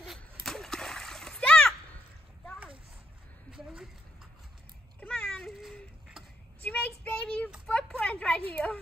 Smithy. Stop! Come on. She makes baby footprints right here.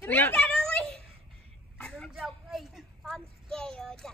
Come We here, got- Natalie. I'm scared.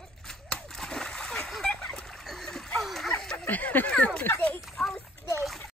Oh,